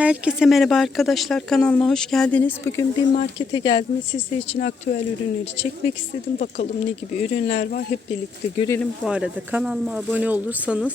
Herkese merhaba arkadaşlar kanalıma hoş geldiniz. Bugün bir markete geldim ve sizler için aktüel ürünleri çekmek istedim. Bakalım ne gibi ürünler var hep birlikte görelim. Bu arada kanalıma abone olursanız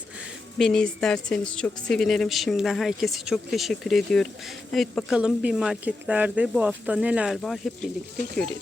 beni izlerseniz çok sevinirim. Şimdiden herkese çok teşekkür ediyorum. Evet bakalım bir marketlerde bu hafta neler var hep birlikte görelim.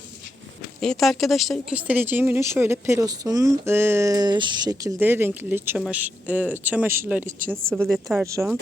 Evet arkadaşlar göstereceğim ürün şöyle Peros'un eee, şu şekilde renkli çamaş, eee, çamaşırlar için sıvı deterjan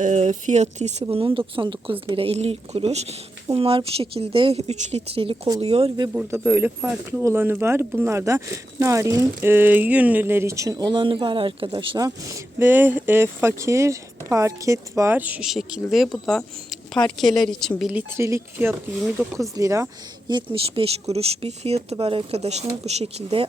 eee, fiyatı ise bunun 99 lira 50 kuruş. Bunlar bu şekilde 3 litrelik oluyor ve burada böyle farklı olanı var. Bunlar da narin eee, yünlüler için olanı var arkadaşlar. Ve eee, fakir parket var şu şekilde. Bu da Parkeler için 1 litrelik fiyatı 29 lira 75 kuruş bir fiyatı var arkadaşlar. Bu şekilde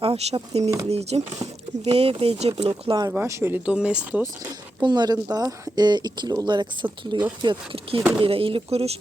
ahşap temizleyici ve WC bloklar var. Şöyle Domestos. Bunların da e, ikili olarak satılıyor. Fiyatı 47 lira 50 kuruş.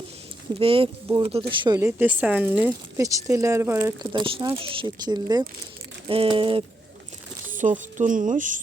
Ve burada da şöyle desenli peçeteler var arkadaşlar. Şu şekilde e, softunmuş.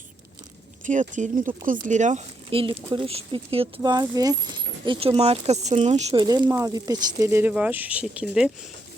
Fiyatı 29 lira 50 kuruş bir fiyatı var ve Eco markasının şöyle mavi peçeteleri var şu şekilde.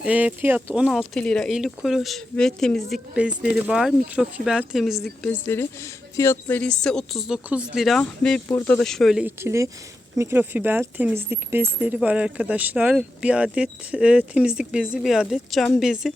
E, fiyat 16 lira 50 kuruş ve temizlik bezleri var. Mikrofiber temizlik bezleri. Fiyatları ise 39 lira ve burada da şöyle ikili mikrofiber temizlik bezleri var arkadaşlar. Bir adet e, temizlik bezi, bir adet cam bezi.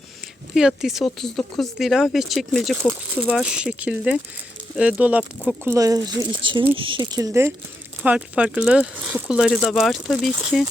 Fiyatı ise 39 lira ve çekmece kokusu var şu şekilde. E, dolap kokuları için şu şekilde farklı farklı kokuları da var tabii ki.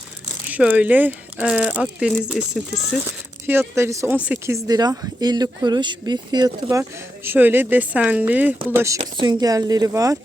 Şöyle e, Akdeniz esintisi. Fiyatları ise 18 lira 50 kuruş bir fiyatı var. Şöyle desenli bulaşık süngerleri var.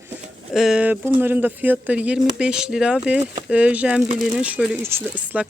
E, bunların da fiyatları 25 lira ve e, Jembili'nin şöyle üçlü ıslak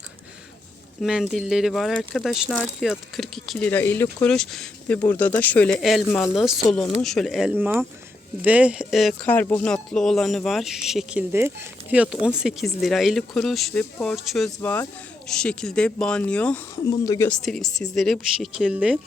mendilleri var arkadaşlar. Fiyat 42 lira 50 kuruş ve burada da şöyle elmalı solonun şöyle elma ve e, karbonatlı olanı var şu şekilde. Fiyat 18 lira 50 kuruş ve porçöz var. Şu şekilde banyo. Bunu da göstereyim sizlere bu şekilde.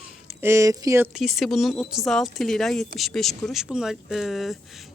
E, fiyatı ise bunun 36 lira 75 kuruş. Bunlar e,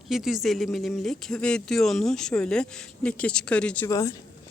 750 milimlik ve Dion'un şöyle leke çıkarıcı var.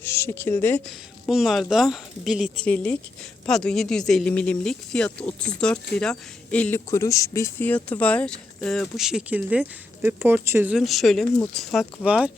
Şu şekilde. Bunlar da 1 litrelik pardon 750 milimlik fiyatı 34 lira 50 kuruş bir fiyatı var. Ee, bu şekilde ve porçözün şöyle mutfak var.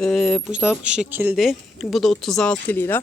Ee, bu da bu şekilde. Bu da 36 lira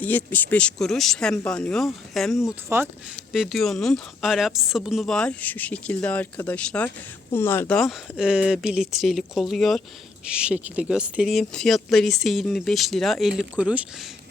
75 kuruş. Hem banyo hem mutfak ve Dion'un Arap sabunu var şu şekilde arkadaşlar. Bunlar da e, 1 litrelik oluyor şu şekilde göstereyim. Fiyatları ise 25 lira 50 kuruş.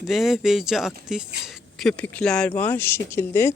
Ve VC aktif köpükler var şu şekilde.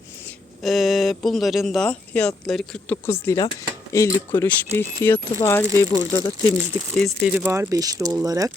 E, bunların da fiyatları 49 lira 50 kuruş bir fiyatı var. Ve burada da temizlik bezleri var beşli olarak.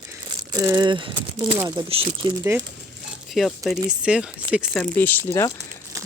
E, bunlar da bu şekilde. Fiyatları ise 85 lira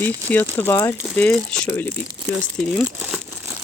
bir fiyatı var. Ve şöyle bir göstereyim.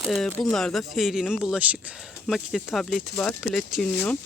Ee, bunlar da Fairy'nin bulaşık makine tableti var. Platinum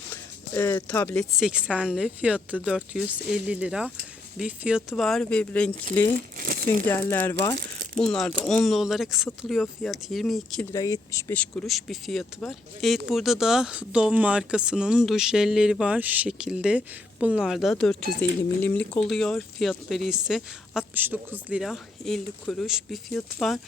Ee, tablet 80'li fiyatı 450 lira bir fiyatı var ve renkli süngerler var. Bunlar da onlu olarak satılıyor. Fiyat 22 lira 75 kuruş bir fiyatı var. Evet burada da Dove markasının duş jelleri var şu şekilde. Bunlar da 450 milimlik oluyor. Fiyatları ise 69 lira 50 kuruş bir fiyatı var.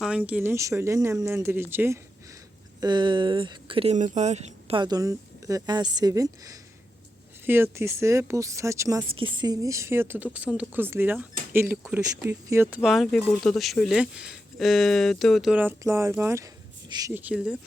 Angel'in şöyle nemlendirici e, kremi var. Pardon e, Elsev'in. Fiyatı ise bu saç maskesiymiş. Fiyatı 99 lira 50 kuruş bir fiyatı var ve burada da şöyle e, deodorantlar var. Şu şekilde.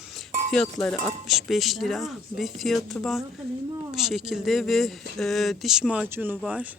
Fiyatları 65 lira bir fiyatı var. Bu şekilde ve e, diş macunu var.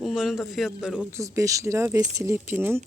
Bunların da fiyatları 35 lira ve Sleepy'nin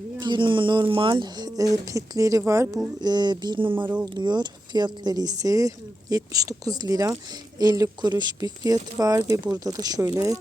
bir normal e, petleri var. Bu e, bir numara oluyor. Fiyatları ise 79 lira 50 kuruş bir fiyatı var ve burada da şöyle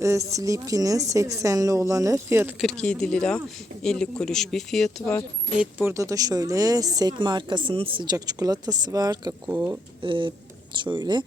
e, Sleepy'nin 80'li olanı fiyatı 47 lira 50 kuruş bir fiyatı var. Evet burada da şöyle Sek markasının sıcak çikolatası var. Kakao e, şöyle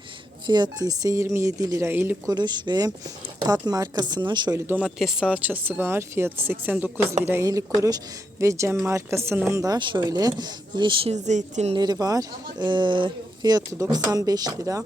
Fiyatı ise 27 lira 50 kuruş ve Tat markasının şöyle domates salçası var. Fiyatı 89 lira 50 kuruş ve Cem markasının da şöyle yeşil zeytinleri var. Ee, fiyatı 95 lira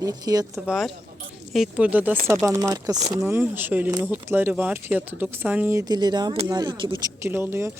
bir fiyatı var. Evet burada da Saban markasının şöyle nohutları var. Fiyatı 97 lira. Bunlar 2,5 kilo oluyor.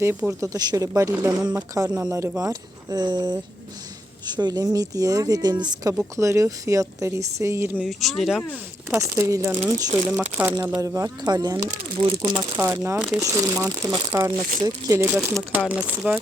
Ve burada da şöyle Barilla'nın makarnaları var. Ee, şöyle midye ve deniz kabukları. Fiyatları ise 23 lira. Pastavilla'nın şöyle makarnaları var. Kalem, burgu makarna ve şöyle mantı makarnası, kelebek makarnası var.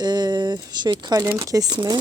Ee, şöyle kalem kesme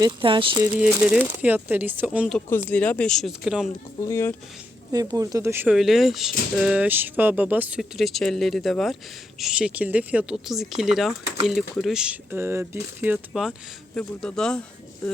ve tel şeriyeleri fiyatları ise 19 lira 500 gramlık buluyor. Ve burada da şöyle e, Şifa Baba süt reçelleri de var. Şu şekilde fiyat 32 lira 50 kuruş e, bir fiyat var. Ve burada da e,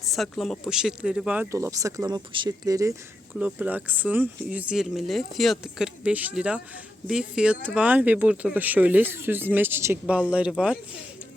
saklama poşetleri var. Dolap saklama poşetleri Cloprax'ın 120'li. Fiyatı 45 lira bir fiyatı var. Ve burada da şöyle süzme çiçek balları var.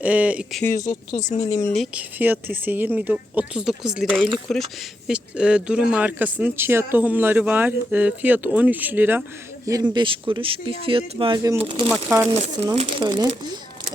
Ee, 230 milimlik fiyatı ise 20 39 lira 50 kuruş ve e, Duru markasının chia tohumları var. E, fiyatı 13 lira 25 kuruş bir fiyatı var ve Mutlu makarnasının şöyle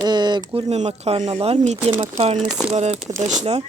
e, gurme makarnalar, midye makarnası var arkadaşlar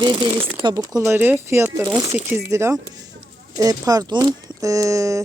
ve deniz kabukları fiyatları 18 lira. E, pardon, e,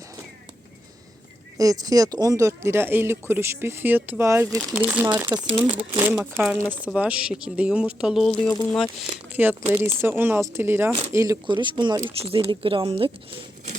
Evet fiyat 14 lira 50 kuruş bir fiyatı var ve Filiz markasının bukle makarnası var. Şu şekilde yumurtalı oluyor bunlar. Fiyatları ise 16 lira 50 kuruş. Bunlar 350 gramlık.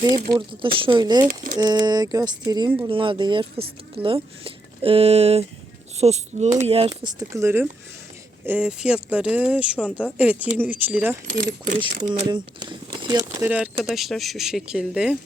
Ve burada da şöyle e, göstereyim. Bunlar da yer fıstıklı. E, soslu yer fıstıkları. E, fiyatları şu anda evet 23 lira 50 kuruş bunların fiyatları arkadaşlar şu şekilde.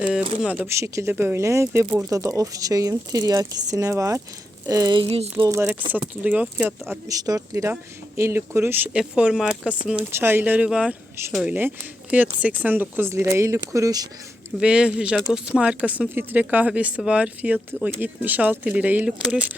Ee, bunlar da bu şekilde böyle ve burada da of çayın tiryakisine var. Ee, yüzlü olarak satılıyor. Fiyat 64 lira 50 kuruş. Efor markasının çayları var. Şöyle. Fiyat 89 lira 50 kuruş. Ve Jagos markasının filtre kahvesi var. Fiyatı o 76 lira 50 kuruş.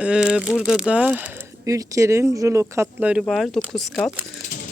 Ee, burada da Ülker'in rulo katları var. 9 kat.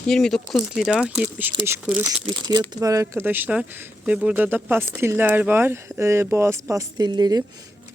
29 lira 75 kuruş bir fiyatı var arkadaşlar. Ve burada da pastiller var. Ee, boğaz pastilleri.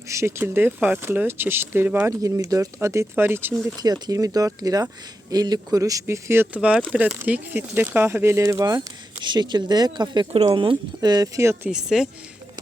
Şu şekilde farklı çeşitleri var. 24 adet var içinde fiyat 24 lira 50 kuruş bir fiyatı var. Pratik filtre kahveleri var. Şu şekilde Cafe Crom'un e, fiyatı ise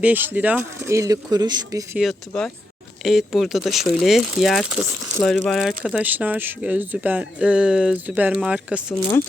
5 lira 50 kuruş bir fiyatı var. Evet burada da şöyle yer fıstıkları var arkadaşlar. Şu Züber, e, Züber markasının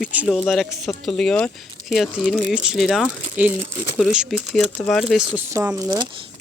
üçlü olarak satılıyor. Fiyatı 23 lira 50 kuruş bir fiyatı var ve susamlı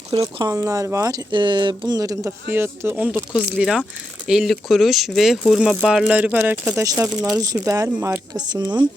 krokanlar var. E, bunların da fiyatı 19 lira 50 kuruş ve hurma barları var arkadaşlar. Bunlar Züber markasının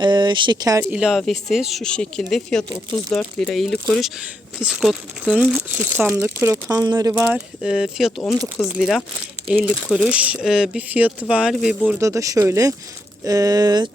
ee, şeker ilavesi şu şekilde fiyat 34 lira 50 kuruş. Fiskot'un susamlı krokanları var. Ee, fiyat 19 lira 50 kuruş ee, bir fiyatı var ve burada da şöyle e,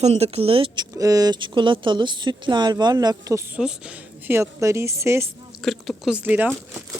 fındıklı e, çikolatalı sütler var laktozsuz. Fiyatları ise 49 lira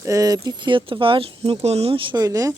Ee, bir fiyatı var. Nugo'nun şöyle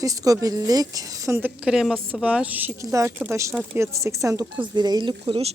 Fisko birlik fındık kreması var. Şu şekilde arkadaşlar fiyatı 89 lira 50 kuruş.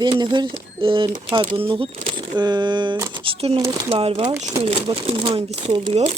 Ve nehir e, pardon nohut e, çıtır nohutlar var. Şöyle bir bakayım hangisi oluyor.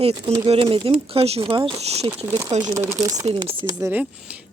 Evet bunu göremedim. Kaju var. Şu şekilde kajuları göstereyim sizlere.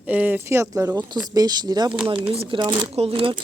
E, fiyatları 35 lira. Bunlar 100 gramlık oluyor.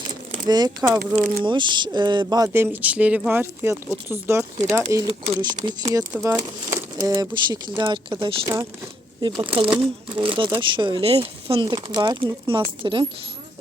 Ve kavrulmuş e, badem içleri var. Fiyat 34 lira 50 kuruş bir fiyatı var. E, bu şekilde arkadaşlar. Bir bakalım burada da şöyle fındık var. Nutmaster'ın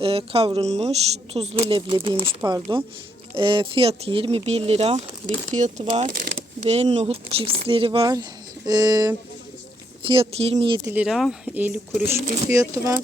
e, kavrulmuş tuzlu leblebiymiş pardon. E, fiyatı 21 lira bir fiyatı var. Ve nohut cipsleri var. E, fiyat 27 lira 50 kuruş bir fiyatı var.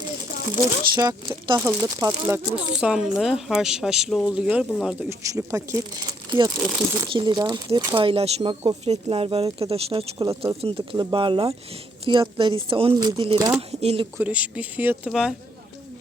Burçak, tahıllı, patlaklı, susamlı, haşhaşlı oluyor. Bunlar da üçlü paket. Fiyat 32 lira ve paylaşma gofretler var arkadaşlar. Çikolatalı fındıklı barlar. Fiyatları ise 17 lira 50 kuruş bir fiyatı var.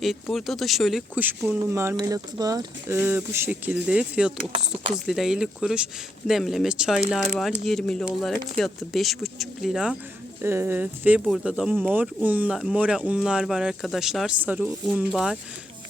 Evet burada da şöyle kuşburnu marmelatı var. Ee, bu şekilde fiyat 39 lira 50 kuruş. Demleme çaylar var 20'li olarak fiyatı 5,5 lira. Ee, ve burada da mor unlar, mora unlar var arkadaşlar. Sarı un var.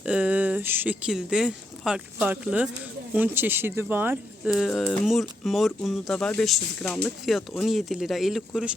Ee, şu şekilde farklı farklı un çeşidi var. Ee, mor, mor unu da var. 500 gramlık. Fiyat 17 lira 50 kuruş.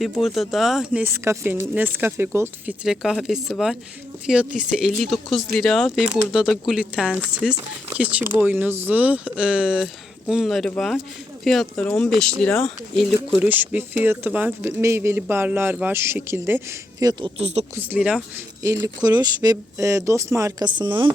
Ve burada da Nescafe Nescafe Gold filtre kahvesi var. Fiyatı ise 59 lira ve burada da glutensiz keçi boynuzu e, unları var. Fiyatları 15 lira 50 kuruş bir fiyatı var. Meyveli barlar var şu şekilde. Fiyat 39 lira 50 kuruş ve e, Dost markasının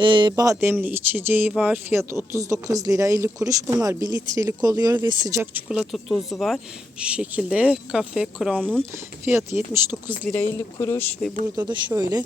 e, bademli içeceği var. Fiyat 39 lira 50 kuruş. Bunlar 1 litrelik oluyor ve sıcak çikolata tozu var. Şu şekilde Cafe Crom'un fiyatı 79 lira 50 kuruş ve burada da şöyle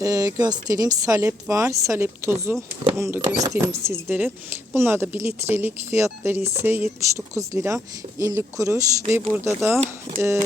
e, göstereyim. Salep var. Salep tozu. Onu da göstereyim sizlere. Bunlar da 1 litrelik fiyatları ise 79 lira 50 kuruş ve burada da e,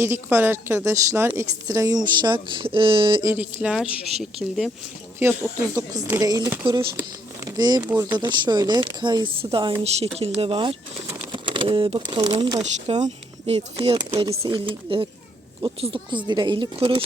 erik var arkadaşlar. Ekstra yumuşak e, erikler şu şekilde. Fiyat 39 lira 50 kuruş. Ve burada da şöyle kayısı da aynı şekilde var. E, bakalım başka. Evet fiyatları ise 50, e, 39 lira 50 kuruş.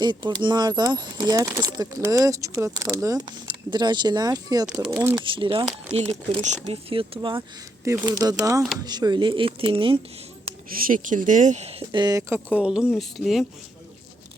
Evet bunlar da yer fıstıklı, çikolatalı drajeler fiyatları 13 lira 50 kuruş bir fiyatı var. Ve burada da şöyle etinin şu şekilde e, kakaolu müsli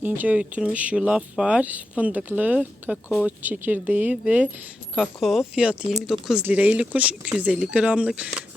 ince öğütülmüş yulaf var. Fındıklı kakao çekirdeği ve kakao fiyatı 29 lira 50 kuruş 250 gramlık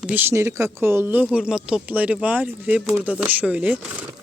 vişneli kakaolu hurma topları var ve burada da şöyle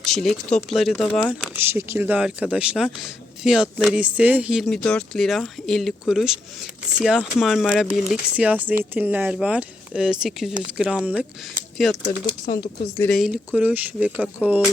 çilek topları da var. Şu şekilde arkadaşlar. Fiyatları ise 24 lira 50 kuruş. Siyah Marmara Birlik siyah zeytinler var. e, 800 gramlık. Fiyatları 99 lira 50 kuruş ve kakao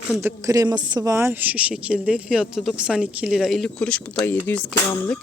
fındık kreması var. Şu şekilde fiyatı 92 lira 50 kuruş. Bu da 700 gramlık.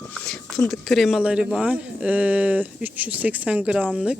Fındık kremaları var. e, 380 gramlık.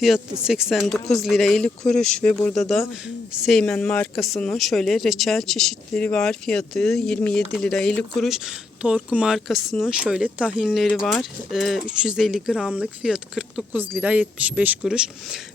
Fiyatı 89 lira 50 kuruş ve burada da Seymen markasının şöyle reçel çeşitleri var. Fiyatı 27 lira 50 kuruş. Torku markasının şöyle tahinleri var. Ee, 350 gramlık fiyatı 49 lira 75 kuruş.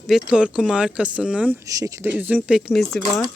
Ve Torku markasının şu şekilde üzüm pekmezi var.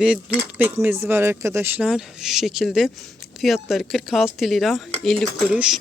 Ve dut pekmezi var arkadaşlar. Şu şekilde fiyatları 46 lira 50 kuruş.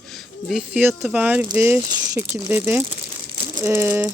Bir fiyatı var ve şu şekilde de e,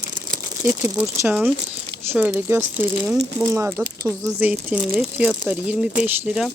eti burçağın şöyle göstereyim. Bunlar da tuzlu zeytinli. Fiyatları 25 lira.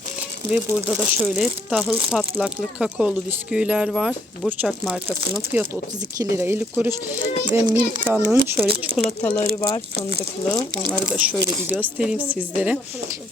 Ve burada da şöyle tahıl patlaklı kakaolu bisküviler var. Burçak markasının fiyatı 32 lira 50 kuruş. Ve Milka'nın şöyle çikolataları var fındıklı. Onları da şöyle bir göstereyim sizlere.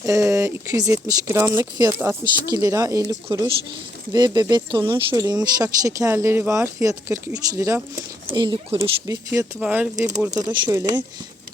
Ee, 270 gramlık fiyat 62 lira 50 kuruş. Ve Bebetto'nun şöyle yumuşak şekerleri var. Fiyat 43 lira 50 kuruş bir fiyatı var. Ve burada da şöyle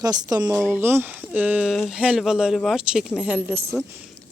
Kastamonu e, helvaları var. Çekme helvası.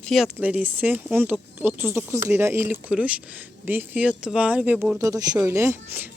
Fiyatları ise 19 39 lira 50 kuruş bir fiyatı var ve burada da şöyle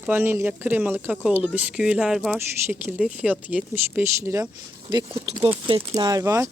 vanilya kremalı kakaolu bisküviler var. Şu şekilde fiyatı 75 lira ve kutu gofretler var.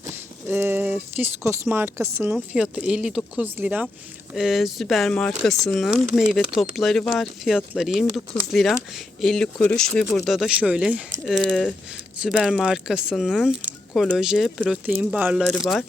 E, Fiskos markasının fiyatı 59 lira. E, Züber markasının meyve topları var. Fiyatları 29 lira 50 kuruş ve burada da şöyle e, Züber markasının kolaje protein barları var.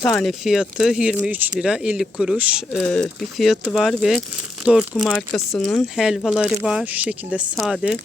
Tane fiyatı 23 lira 50 kuruş e, bir fiyatı var ve Dorku markasının helvaları var. Şu şekilde sade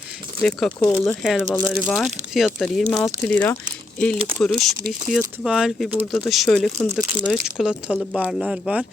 ve kakaolu helvaları var. Fiyatları 26 lira 50 kuruş bir fiyatı var ve burada da şöyle fındıklı çikolatalı barlar var.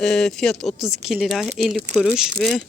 E, fiyat 32 lira 50 kuruş ve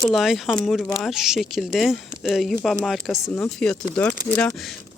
kolay hamur var. Şu şekilde e, Yuva markasının fiyatı 4 lira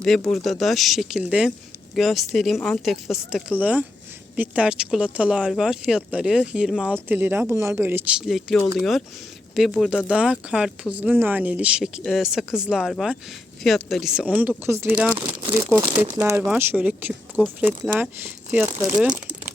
ve burada da şu şekilde göstereyim Antep fıstıklı bitter çikolatalar var. Fiyatları 26 lira. Bunlar böyle çilekli oluyor. Ve burada da karpuzlu naneli e, sakızlar var. Fiyatları ise 19 lira. Ve gofretler var. Şöyle küp gofretler. Fiyatları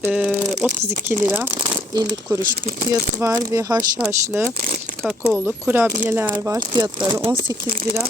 e, 32 lira. 50 kuruş bir fiyatı var ve haşhaşlı kakaolu kurabiyeler var. Fiyatları 18 lira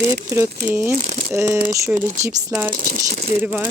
ve protein e, şöyle cipsler çeşitleri var.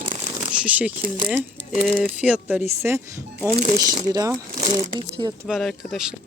Şu şekilde e, fiyatları ise 15 lira e, bir fiyatı var arkadaşlar.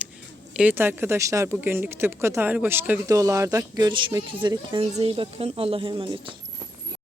Evet arkadaşlar bugünlük de bu kadar. Başka videolarda görüşmek üzere. Kendinize iyi bakın. Allah'a emanet olun.